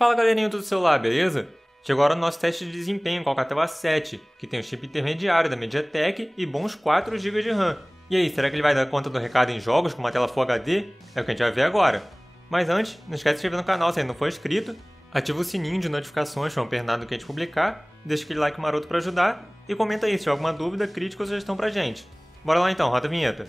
Fala galerinha do celular, beleza? Chegou agora o nosso teste de desempenho com a Alcatel A7, que tem o chip intermediário da MediaTek e bons 4 GB de RAM. E aí, será que ele vai dar conta do recado em jogos com uma tela Full HD? É o que a gente vai ver agora. Mas antes, não esquece de se inscrever no canal se ainda não for inscrito, ativa o sininho de notificações para não perder nada do que a gente publicar, deixa aquele like maroto para ajudar e comenta aí se tiver alguma dúvida, crítica ou sugestão pra gente. Bora lá então, roda a vinheta.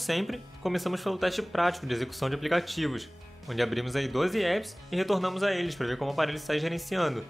Sempre, começamos pelo teste prático de execução de aplicativos, onde abrimos aí 12 apps e retornamos a eles para ver como o aparelho está gerenciando.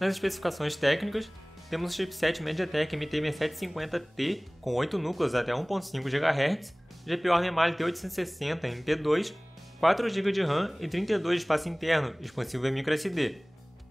Nas especificações técnicas, temos o chipset MediaTek MT6750T com 8 núcleos até 1.5 GHz, GPU ARM Mali T860 MP2, 4 GB de RAM e 32 de espaço interno, expansível microSD.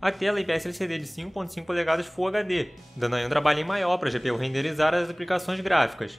A tela IPS LCD de 5.5 polegadas Full HD, dando aí um trabalho maior para a GPU renderizar as aplicações gráficas.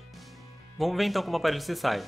Vamos ver então como o aparelho se sai.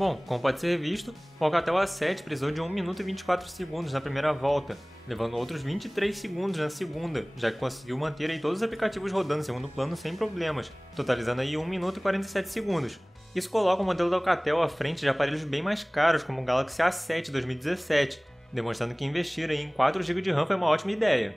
Bom, como pode ser visto, o Alcatel A7 precisou de 1 minuto e 24 segundos na primeira volta, levando outros 23 segundos na segunda, já que conseguiu manter aí todos os aplicativos rodando em segundo plano sem problemas, totalizando aí 1 minuto e 47 segundos. Isso coloca o modelo da Alcatel à frente de aparelhos bem mais caros como o Galaxy A7 2017, demonstrando que investir em 4 GB de RAM foi uma ótima ideia.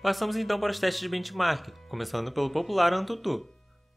Passamos então para os testes de benchmark, começando pelo popular AnTuTu.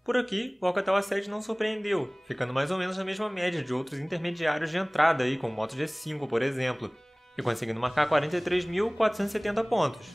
Por aqui, o Alcatel A7 não surpreendeu, ficando mais ou menos na mesma média de outros intermediários de entrada, aí, como o Moto G5, por exemplo, e conseguindo marcar 43.470 pontos.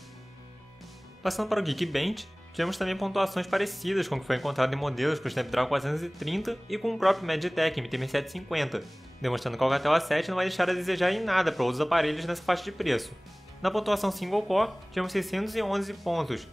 Passando para o Geekbench, tivemos também pontuações parecidas com o que foi encontrado em modelos com o Snapdragon 430 e com o próprio Mediatek MT-750, demonstrando que o Alcatel A7 não vai deixar a desejar em nada para outros aparelhos nessa faixa de preço. Na pontuação single core, tivemos 611 pontos,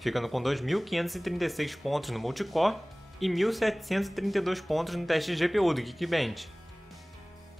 ficando com 2.536 pontos no multicore e 1.732 pontos no teste GPU do Geekbench.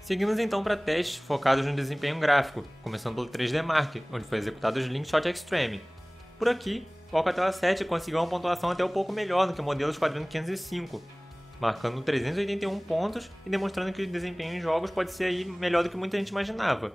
Seguimos então para testes focados no desempenho gráfico, começando pelo 3D Mark, onde foi executado o Slingshot Extreme. Por aqui, o Alcatel A7 conseguiu uma pontuação até um pouco melhor do que o modelo Esquadrão 505, marcando 381 pontos e demonstrando que o desempenho em jogos pode ser aí melhor do que muita gente imaginava.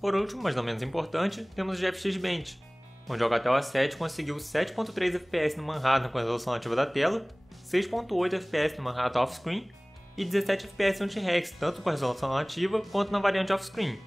Por último, mas não menos importante, temos o GFX Bench, onde o Alcatel A7 conseguiu 7.3 FPS no Manhattan com a resolução nativa da tela, 6.8 FPS no Manhattan off-screen e 17 FPS no T-Rex, tanto com a resolução nativa quanto na variante off-screen.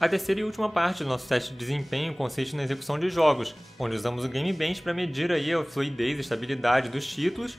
A terceira e última parte do nosso teste de desempenho consiste na execução de jogos, onde usamos o Game Bench para medir aí a fluidez e estabilidade dos títulos,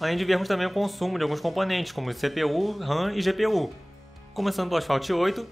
além de vermos também o consumo de alguns componentes, como CPU, RAM e GPU. Começando do Asphalt 8,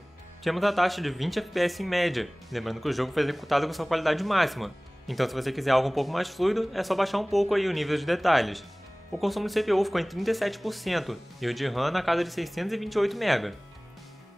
tínhamos a taxa de 20 FPS em média, lembrando que o jogo foi executado com sua qualidade máxima. Então se você quiser algo um pouco mais fluido, é só baixar um pouco aí o nível de detalhes. O consumo de CPU ficou em 37% e o de RAM na casa de 628 MB.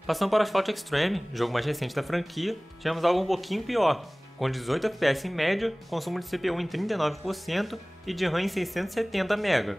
Passando para Asphalt Extreme, jogo mais recente da franquia, tivemos algo um pouquinho pior, com 18 FPS em média, consumo de CPU em 39% e de RAM em 670 MB.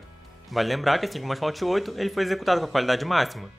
Vale lembrar que assim como Asphalt 8, ele foi executado com a qualidade máxima,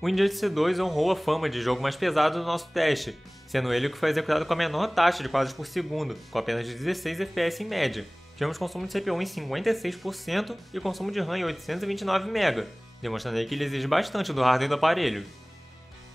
o Injustice 2 honrou a fama de jogo mais pesado do nosso teste, sendo ele o que foi executado com a menor taxa de quadros por segundo, com apenas 16 FPS em média. tivemos consumo de CPU em 56% e consumo de RAM em 829 MB, demonstrando aí que ele exige bastante do hardware do aparelho.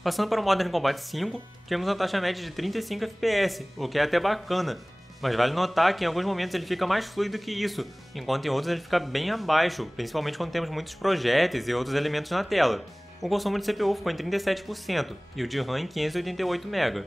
Passando para o Modern Combat 5, tivemos uma taxa média de 35 FPS, o que é até bacana, mas vale notar que em alguns momentos ele fica mais fluido que isso, enquanto em outros ele fica bem abaixo, principalmente quando temos muitos projéteis e outros elementos na tela. O consumo de CPU ficou em 37% e o de RAM em 588 MB.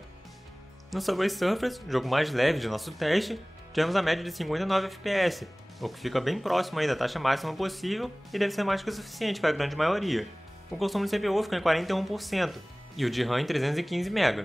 No Subway Surfers, jogo mais leve de nosso teste, tivemos a média de 59 FPS, o que fica bem próximo aí da taxa máxima possível e deve ser mais que o suficiente para a grande maioria. O consumo de CPU ficou em 41% e o de RAM em 315 MB.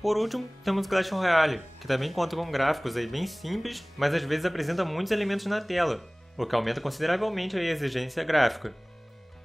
Por último, temos Clash Royale, que também conta com gráficos aí bem simples, mas às vezes apresenta muitos elementos na tela, o que aumenta consideravelmente a exigência gráfica.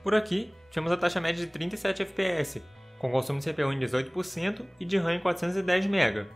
Por aqui, temos a taxa média de 37 FPS, com consumo de CPU em 18% e de RAM em 410 MB.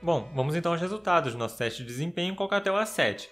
Bom, vamos então aos resultados do nosso teste de desempenho com o Alcatel A7.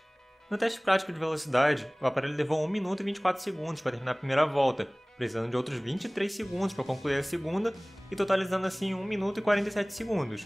No teste prático de velocidade, o aparelho levou 1 minuto e 24 segundos para terminar a primeira volta, precisando de outros 23 segundos para concluir a segunda e totalizando assim 1 minuto e 47 segundos.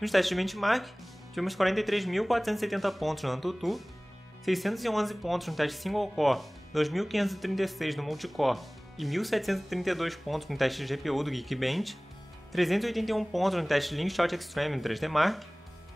Nos testes de benchmark, tivemos 43.470 pontos no AnTuTu, 611 pontos no teste single core, 2.536 no multicore e 1.732 pontos no teste de GPU do Geekbench, 381 pontos no teste Linkshot Extreme no 3D Mark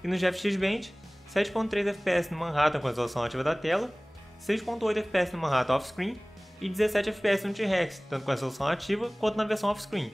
e no GFX Bench, 7.3 FPS no Manhattan com a resolução ativa da tela, 6.8 FPS no Manhattan off-screen e 17 FPS no T-Rex, tanto com a resolução ativa quanto na versão off-screen.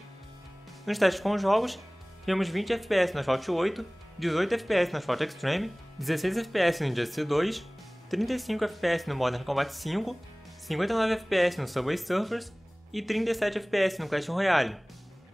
Nos testes com os jogos, tivemos 20 FPS no Asphalt 8, 18 FPS no Asphalt Extreme, 16 FPS no Injustice 2, 35 FPS no Modern Combat 5, 59 FPS no Subway Surfers e 37 FPS no Clash Royale.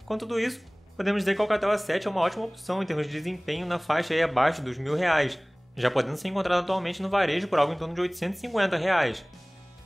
Com tudo isso, podemos dizer que o Alcatel A7 é uma ótima opção em termos de desempenho na faixa aí abaixo dos mil reais, já podendo ser encontrado atualmente no varejo por algo em torno de 850 reais.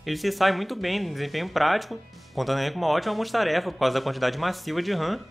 Ele se sai muito bem no desempenho prático, contando aí com uma ótima multitarefa por causa da quantidade massiva de RAM,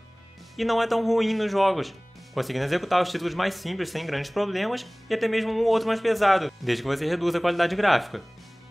e não é tão ruim nos jogos, conseguindo executar os títulos mais simples sem grandes problemas e até mesmo um ou outro mais pesado, desde que você reduza a qualidade gráfica.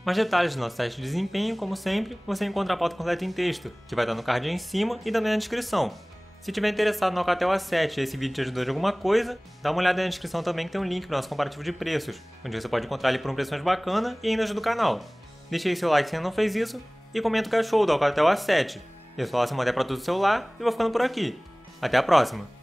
Mais detalhes do nosso teste de desempenho, como sempre, você encontra a pauta completa em texto, que vai estar no card aí em cima e também na descrição. Se tiver interessado no Alcatel A7 e esse vídeo te ajudou de alguma coisa, dá uma olhada na descrição também que tem um link para o nosso comparativo de preços, onde você pode encontrar ele por um preço mais bacana e ainda ajuda o canal. Deixe aí seu like se ainda não fez isso e comenta o que achou do Alcatel A7. Eu sou a Simandé para todo o celular e vou ficando por aqui. Até a próxima!